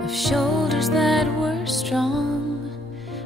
of shoulders that were strong.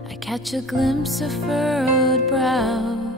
I catch a glimpse of furrowed brow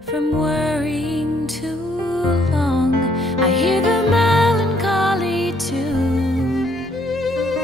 from worrying too long. I hear the melancholy tune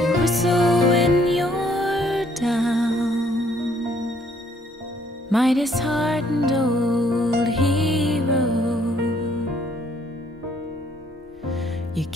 you whistle when you're down. My disheartened old hero.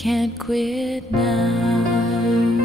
Can't quit now.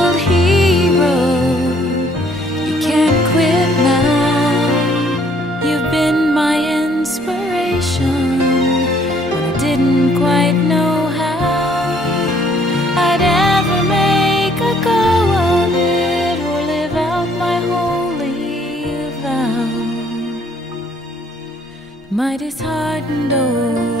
My disheartened old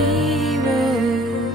hero.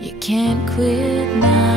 You can't quit now.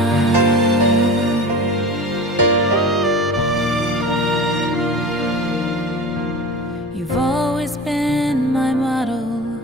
You've always been my model,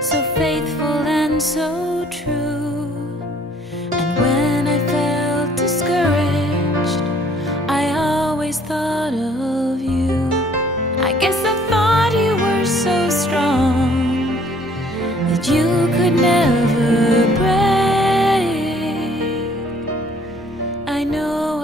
so faithful and so true.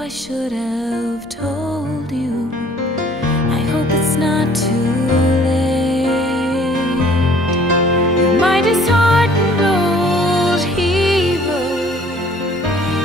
I should have told you. I hope it's not too late. My disheartened old hero.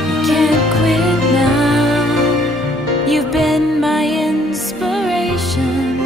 You can't quit now. You've been my inspiration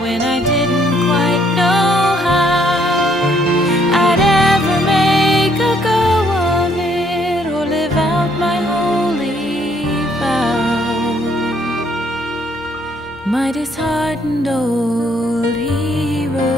when I disheartened old hero.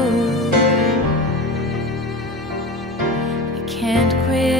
You can't quit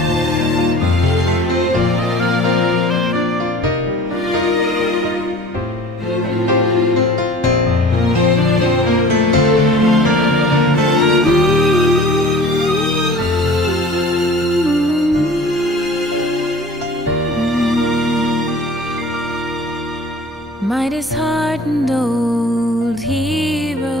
My disheartened old hero.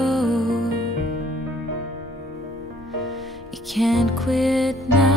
You can't quit now.